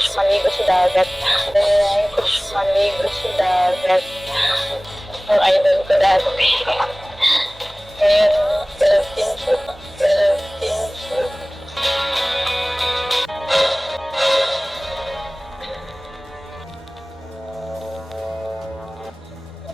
push maligo sa dagat. Then, push maligo sa dagat. Ang idol ko dati. Ngayon, Philippines. Philippines.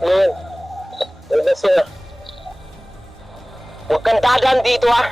Ngayon, labas na. Huwag kang dagan dito ah.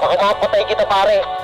Baka mapatay kita pare.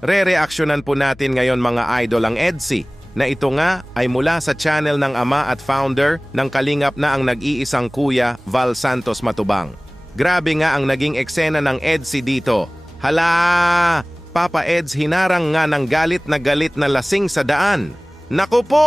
Re-reaksyonan po natin ngayon mga idol ang EDSI na ito nga ay mula sa channel ng ama at founder ng Kalingap na ang nag-iisang kuya Val Santos Matubang. Grabe nga ang naging eksena ng EDSI dito. Hala! Papa Eds hinarang nga ng galit na galit na lasing sa daan. Naku po!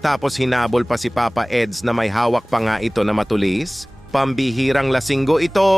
Tapos hinabol pa si Papa Eds na may hawak pa nga ito na matulis. Pambihirang lasinggo ito!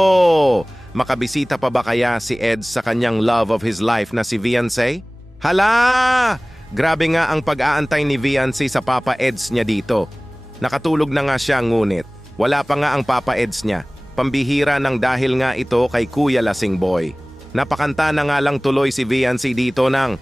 Makabisita pa ba kaya si Eds sa kanyang love of his life na si Viance? Hala! Grabe nga ang pag-aantay ni Viance sa Papa Eds niya dito. Nakatulog na nga siya ngunit wala pa nga ang Papa Eds niya. Pambihira ng dahil nga ito kay Kuya Lasing Boy. Napakanta na nga lang tuloy si Viance dito ng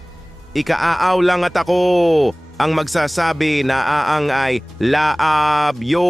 Ikaaaw lang at ako ang magsasabi na aang ay laab yo.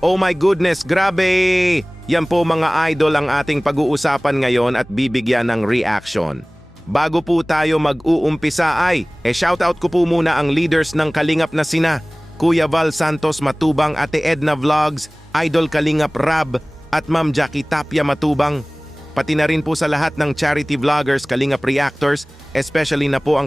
Oh my goodness, grabe! Yan po mga idol ang ating pag-uusapan ngayon at bibigyan ng reaction. Bago po tayo mag-uumpisa ay, e shoutout ko po muna ang leaders ng Kalingap na sina, Kuya Val Santos Matubang, Ate Edna Vlogs, Idol Kalingap Rab, at Ma'am Jackie Tapia Matubang. Pati na rin po sa lahat ng charity vloggers, Kalingap Reactors, especially na po ang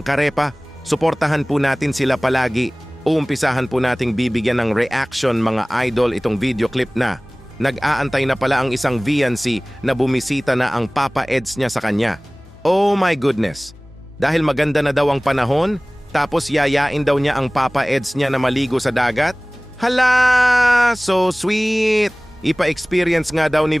Karepa. Suportahan po natin sila palagi. Uumpisahan po nating bibigyan ng reaction mga idol itong video clip na. Nag-aantay na pala ang isang VNC na bumisita na ang Papa Eds niya sa kanya. Oh my goodness! Dahil maganda na daw ang panahon, tapos yayain daw niya ang Papa Eds niya na maligo sa dagat? Hala! So sweet! Ipa-experience nga daw ni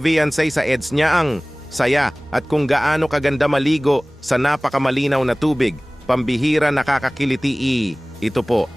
Viancé sa Eds niya ang saya at kung gaano kaganda maligo sa napakamalinaw na tubig. Pambihira nakakakiliti Ito po.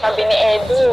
Sabi ni Edu,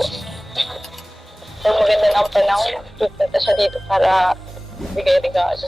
kung maganda ng panahon, pupunta siya dito para bigay regalo.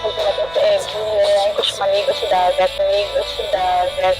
Sabi natin sa Edu, nilalayan ko siya maligo sa dagat, maligo sa dagat.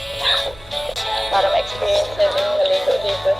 Para ma-experience na din maligo dito.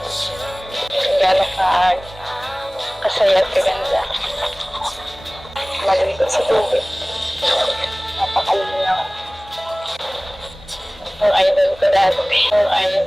Gaano ka kasaya at kaganda. Maligo sa tubig. Napakalinaw. Yung idol ko dati. Yung idol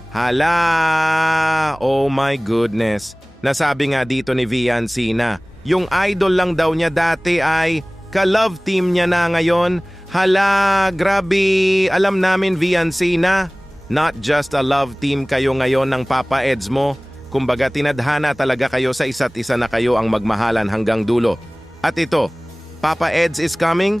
Hala! Oh my goodness. Nasabi nga dito ni Viancy na yung idol lang daw niya dati ay ka-love team niya na ngayon. Hala, grabe. Alam namin Viancy na not just a love team kayo ngayon ng Papa Eds mo. Kumbaga tinadhana talaga kayo sa isa't isa na kayo ang magmahalan hanggang dulo. At ito, Papa Eds is coming?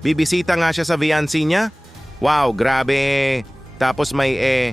Bibisita nga siya sa Viancy niya? Wow, grabe. Tapos may eh,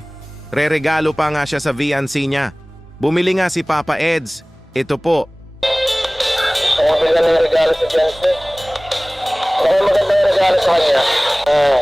Reregalo pa nga siya sa VNC niya. Bumili nga si Papa Eds. Ito po. Kung maganda yung regalo sa Beyonce. Kung maganda yung regalo sa kanya. Oo.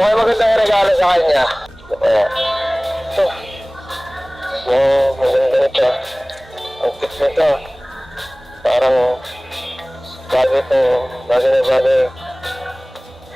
Kung maganda yung regalo sa kanya. Oo. Ito. Oo, maganda ito. Ang cute nito. Parang bagay ito. Bagay na bagay.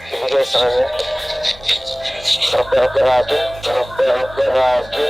Ibigay sa kanya. Sarap na operado. Operado.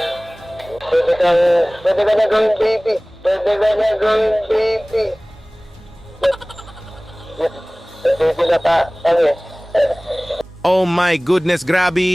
Pwede kang, pwede ka na gawing baby. Pwede ka na gawing baby. Baby na ta, kami. Oh my goodness, grabe!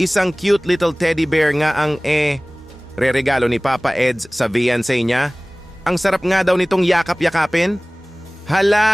Isang cute little teddy bear nga ang eh. Reregalo ni Papa Eds sa VNC niya. Ang sarap nga daw nitong yakap-yakapin. Hala!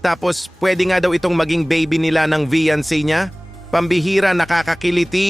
Tapos pwede nga daw itong maging baby nila ng VNC niya. Pambihira nakakakiliti!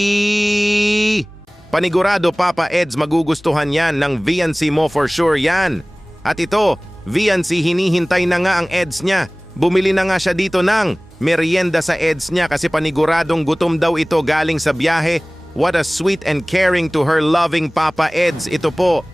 Panigurado Papa Eds magugustuhan yan ng VNC mo for sure yan. At ito, VNC hinihintay na nga ang Eds niya. Bumili na nga siya dito ng merienda sa Eds niya kasi paniguradong gutom daw ito galing sa biyahe. What a sweet and caring to her loving Papa Eds. Ito po.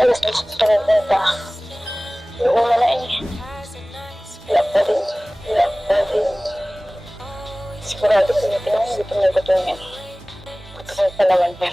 Alas na eh. Wala pa din. Wala pa din. Sigurado ko na tinanong, gutom na gutom yan. Gutom pa naman yan.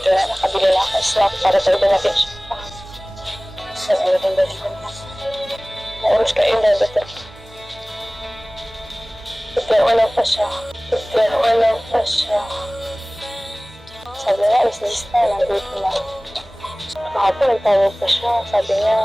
Kaya nakabili na ako snack para talaga natin siya. Saan ay natin balik ko na. Maoras ka yung dagat. Pagkawan pa siya. Pagkawan pa siya. Sabi niya, alas 10 na, nandito na. Kahapon, nagtawag pa siya. Sabi niya,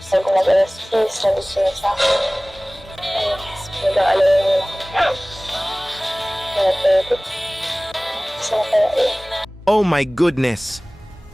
sabi ko nag-alas 10, nandito na sa akin. Na. Saan kaya eh? Oh my goodness.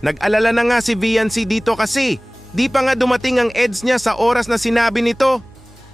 Nag-alala na nga si VNC dito kasi. Di pa nga dumating ang EDS niya sa oras na sinabi nito.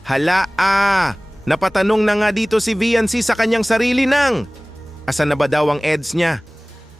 Hala ah, napatanong na nga dito si VNC sa kanyang sarili nang. Asan na ba daw ang EDS niya?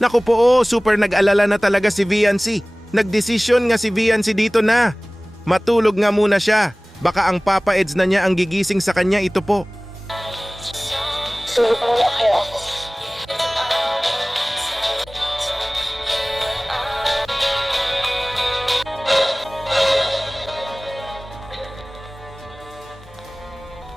Naku po oh, super nag-alala na talaga si VNC. Nagdesisyon nga si VNC dito na. Matulog nga muna siya. Baka ang Papa EDS na niya ang gigising sa kanya ito po.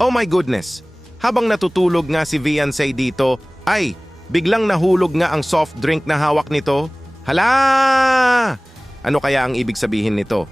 Oh my goodness! Habang natutulog nga si Viancé dito, ay biglang nahulog nga ang soft drink na hawak nito. Hala! Ano kaya ang ibig sabihin nito?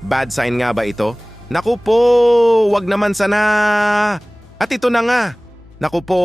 Bad sign nga ba ito? Naku po, wag naman sana. At ito na nga. Naku po,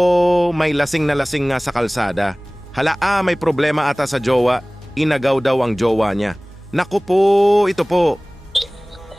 may lasing na lasing nga sa kalsada. Hala ah, may problema ata sa jowa. Inagaw daw ang jowa niya. Naku po, ito po.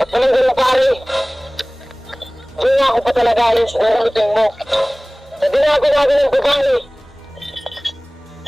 At mananggal na pare. Ginawa ko pa talaga yung siguro mo. Sa dinago namin ng babae.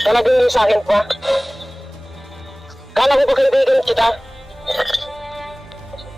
Talagang sa akin pa. Kala ko ba kaibigan kita?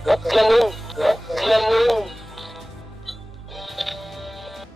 At ganun. At ganun.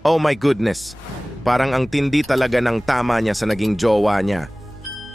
Oh my goodness. Parang ang tindi talaga ng tama niya sa naging jowa niya.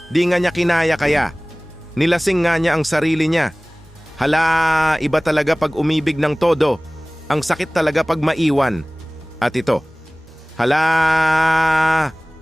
Di nga niya kinaya kaya. Nilasing nga niya ang sarili niya. Hala, iba talaga pag umibig ng todo. Ang sakit talaga pag maiwan. At ito. Hala!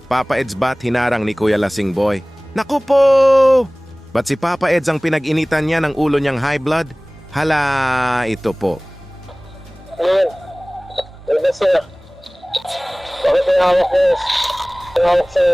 Papa Eds ba't hinarang ni Kuya Lasing Boy? Naku po! Ba't si Papa Eds ang pinag-initan niya ng ulo niyang high blood? Hala, ito po. Ngayon. Ano ba siya? Bakit may hawak ko? May hawak sa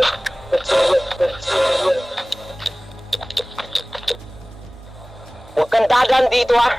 kutsilyo, kutsilyo. Huwag kang dagan dito ah.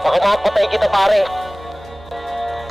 Baka mapatay kita pare.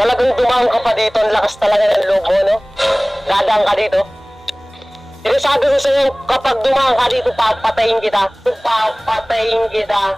Talagang dumaan ka pa dito. Ang lakas talaga ng loob mo, no? Dadaan ka dito. Sinasabi ko sa'yo, kapag dumaan ka dito, papatayin kita. Papatayin kita.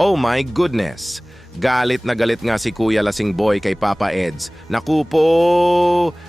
Oh my goodness! Galit na galit nga si Kuya Lasing Boy kay Papa Eds. Naku po!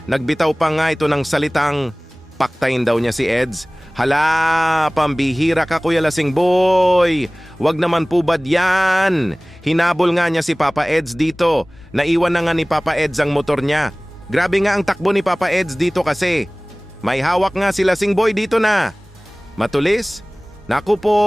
Nagbitaw pa nga ito ng salitang paktayin daw niya si Eds. Hala, pambihira ka Kuya Lasing Boy! Wag naman po bad yan! Hinabol nga niya si Papa Eds dito. Naiwan na nga ni Papa Eds ang motor niya. Grabe nga ang takbo ni Papa Eds dito kasi. May hawak nga si Lasing Boy dito na. Matulis? Naku po,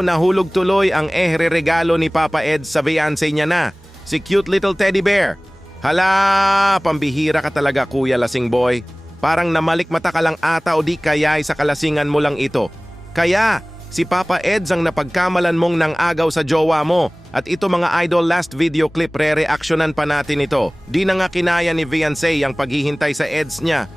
nahulog tuloy ang ehre regalo ni Papa Ed sa fiancé niya na, si cute little teddy bear. Hala, pambihira ka talaga kuya lasing boy. Parang namalik mata ka lang ata o di kaya sa kalasingan mo lang ito. Kaya, si Papa Eds ang napagkamalan mong nang agaw sa jowa mo. At ito mga idol last video clip re-reactionan pa natin ito. Di na nga kinaya ni Viancé ang paghihintay sa Eds niya.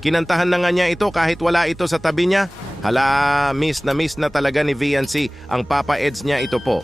Kinantahan na nga niya ito kahit wala ito sa tabi niya. Hala, miss na miss na talaga ni Viancy ang Papa Eds niya ito po.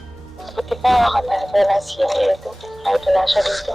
Buti pa nakatanda na siya dito. Kahit wala siya dito.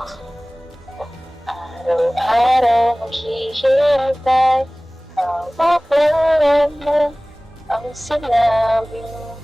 Araw-araw maghihintay. Hawak lang naman ang sinabi mo,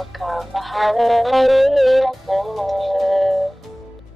magkamahal na rin ako.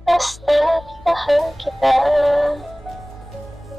Basta mahal kita,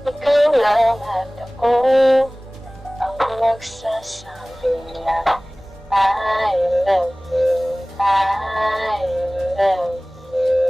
ikaw lang at ako, ang magsasabi na I love you, I love you.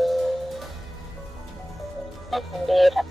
Ang hirap.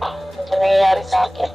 Ang nangyayari sa akin.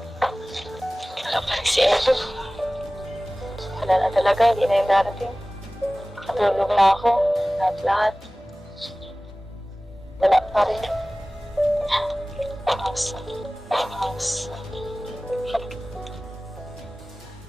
Wala pa rin si Edo. Wala na talaga, hindi na yung darating. Natulog na ako, lahat-lahat. Wala pa rin.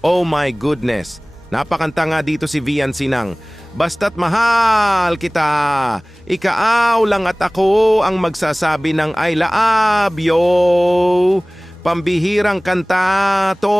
Oh my goodness! Napakanta nga dito si Vian Sinang. Basta't mahal kita, ikaaw lang at ako ang magsasabi ng I love you. Pambihirang kanta to.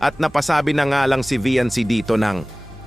At napasabi na nga lang si VNC dito ng,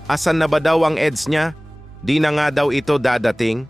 asan na ba daw ang eds niya? Di na nga daw ito dadating?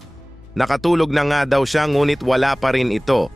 Nakatulog na nga daw siya ngunit wala pa rin ito.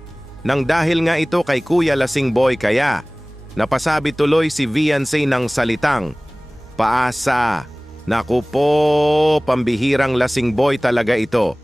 Nang dahil nga ito kay Kuya Lasing Boy kaya, napasabi tuloy si VNC ng salitang, Paasa, naku po, pambihirang lasing boy talaga ito.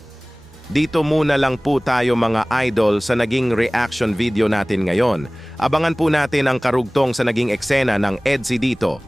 Dito muna lang po tayo mga idol sa naging reaction video natin ngayon. Abangan po natin ang karugtong sa naging eksena ng EDSI dito.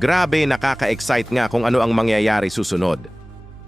Grabe nakaka-excite nga kung ano ang mangyayari susunod.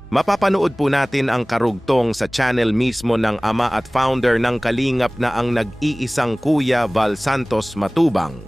Mapapanood po natin ang karugtong sa channel mismo ng ama at founder ng Kalingap na ang nag-iisang Kuya Val Santos Matubang.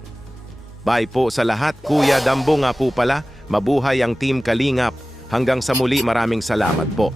Bye po sa lahat, Kuya Dambo nga po pala. Mabuhay ang Team Kalingap. Hanggang sa muli, maraming salamat po.